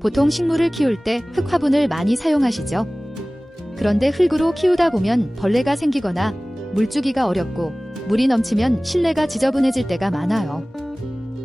보통 식물을 키울 때 흙 화분을 많이 사용하시죠. 그런데 흙으로 키우다 보면 벌레가 생기거나 물주기가 어렵고 물이 넘치면 실내가 지저분해질 때가 많아요.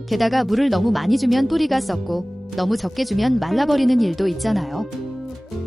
게다가 물을 너무 많이 주면 뿌리가 썩고 너무 적게 주면 말라버리는 일도 있잖아요.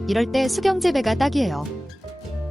이럴 때 수경재배가 딱이에요.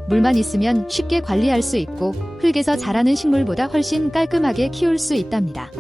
물만 있으면 쉽게 관리할 수 있고 흙에서 자라는 식물보다 훨씬 깔끔하게 키울 수 있답니다.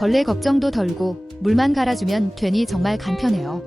벌레 걱정도 덜고 물만 갈아주면 되니 정말 간편해요.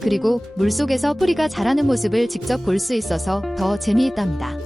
그리고 물 속에서 뿌리가 자라는 모습을 직접 볼 수 있어서 더 재미있답니다.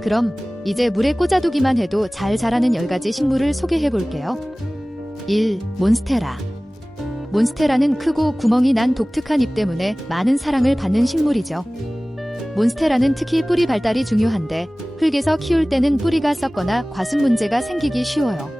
그럼 이제 물에 꽂아두기만 해도 잘 자라는 10가지 식물을 소개해 볼게요. 1. 몬스테라. 몬스테라는 크고 구멍이 난 독특한 잎 때문에 많은 사랑을 받는 식물이죠. 몬스테라는 특히 뿌리 발달이 중요한데 흙에서 키울 때는 뿌리가 썩거나 과습 문제가 생기기 쉬워요.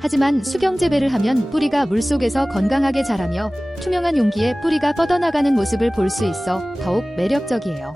하지만 수경 재배를 하면 뿌리가 물속에서 건강하게 자라며 투명한 용기에 뿌리가 뻗어나가는 모습을 볼 수 있어 더욱 매력적이에요.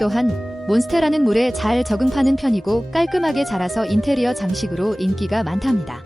또한 몬스테라는 물에 잘 적응하는 편이고 깔끔하게 자라서 인테리어 장식으로 인기가 많답니다.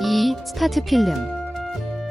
2. 스파트 필름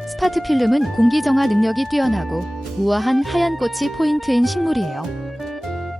스파트 필름은 공기 정화 능력이 뛰어나고 우아한 하얀 꽃이 포인트인 식물이에요.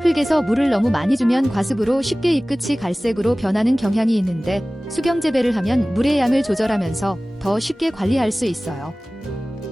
흙에서 물을 너무 많이 주면 과습으로 쉽게 잎 끝이 갈색으로 변하는 경향이 있는데 수경 재배를 하면 물의 양을 조절하면서 더 쉽게 관리할 수 있어요.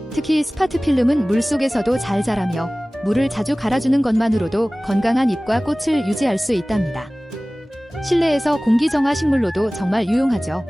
특히 스파트 필름은 물 속에서도 잘 자라며 물을 자주 갈아주는 것만으로도 건강한 잎과 꽃을 유지할 수 있답니다. 실내에서 공기정화 식물로도 정말 유용하죠.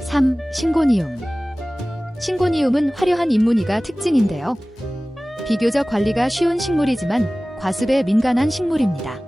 3. 신고니움 신고니움은 화려한 잎무늬가 특징인데요. 비교적 관리가 쉬운 식물이지만 과습에 민감한 식물입니다.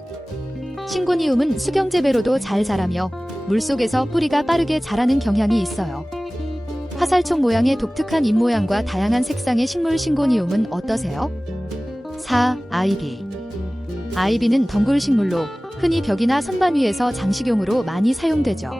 신고니움은 수경재배로도 잘 자라며 물속에서 뿌리가 빠르게 자라는 경향이 있어요. 화살촉 모양의 독특한 잎 모양과 다양한 색상의 식물 신고니움은 어떠세요? 4. 아이비 아이비는 덩굴 식물로 흔히 벽이나 선반 위에서 장식용으로 많이 사용되죠.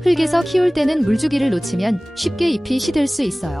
흙에서 키울 때는 물주기를 놓치면 쉽게 잎이 시들 수 있어요.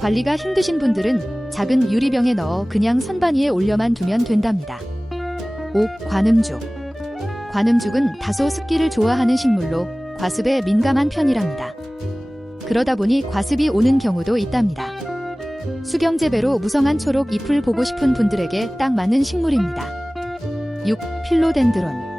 관리가 힘드신 분들은 작은 유리병에 넣어 그냥 선반 위에 올려만 두면 된답니다. 5. 관음죽 관음죽은 다소 습기를 좋아하는 식물로 과습에 민감한 편이랍니다. 그러다 보니 과습이 오는 경우도 있답니다. 수경재배로 무성한 초록 잎을 보고 싶은 분들에게 딱 맞는 식물입니다. 6. 필로덴드론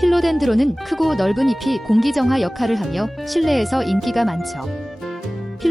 필로덴드론은 크고 넓은 잎이 공기정화 역할을 하며 실내에서 인기가 많죠.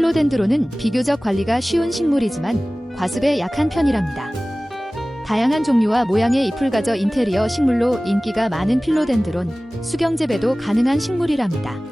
필로덴드론은 비교적 관리가 쉬운 식물이지만 과습에 약한 편이랍니다. 다양한 종류와 모양의 잎을 가져 인테리어 식물로 인기가 많은 필로덴드론, 수경재배도 가능한 식물이랍니다.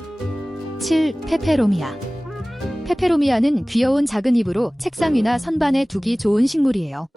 7. 페페로미아 페페로미아는 귀여운 작은 잎으로 책상 위나 선반에 두기 좋은 식물이에요.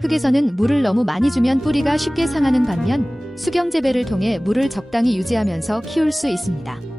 흙에서는 물을 너무 많이 주면 뿌리가 쉽게 상하는 반면 수경재배를 통해 물을 적당히 유지하면서 키울 수 있습니다.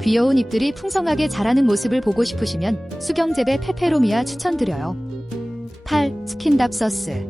귀여운 잎들이 풍성하게 자라는 모습을 보고 싶으시면 수경재배 페페로미아 추천드려요. 8. 스킨답서스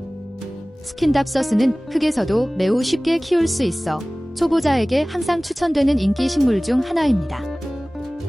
스킨답서스는 흙에서도 매우 쉽게 키울 수 있어 초보자에게 항상 추천되는 인기 식물 중 하나입니다.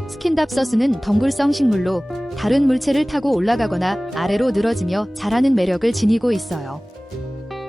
스킨답서스는 덩굴성 식물로 다른 물체를 타고 올라가거나 아래로 늘어지며 자라는 매력을 지니고 있어요.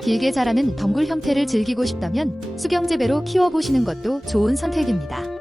길게 자라는 덩굴 형태를 즐기고 싶다면 수경재배로 키워보시는 것도 좋은 선택입니다.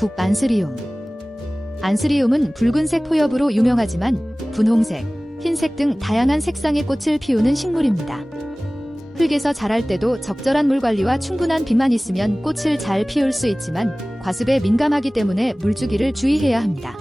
9. 안스리움 안스리움은 붉은색 포엽으로 유명하지만 분홍색, 흰색 등 다양한 색상의 꽃을 피우는 식물입니다. 흙에서 자랄 때도 적절한 물 관리와 충분한 빛만 있으면 꽃을 잘 피울 수 있지만 과습에 민감하기 때문에 물주기를 주의해야 합니다.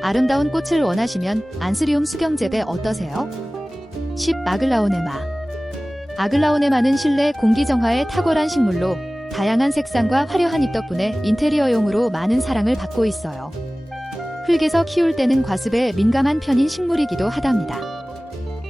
아름다운 꽃을 원하시면 안스리움 수경재배 어떠세요? 10. 아글라오네마 아글라오네마는 실내 공기 정화에 탁월한 식물로 다양한 색상과 화려한 잎 덕분에 인테리어용으로 많은 사랑을 받고 있어요. 흙에서 키울 때는 과습에 민감한 편인 식물이기도 하답니다.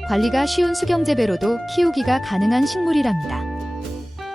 관리가 쉬운 수경재배로도 키우기가 가능한 식물이랍니다.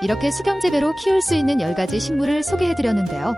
이렇게 수경재배로 키울 수 있는 10가지 식물을 소개해드렸는데요.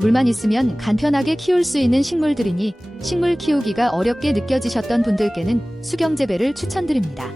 물만 있으면 간편하게 키울 수 있는 식물들이니 식물 키우기가 어렵게 느껴지셨던 분들께는 수경재배를 추천드립니다.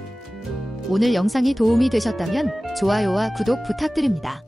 오늘 영상이 도움이 되셨다면 좋아요와 구독 부탁드립니다.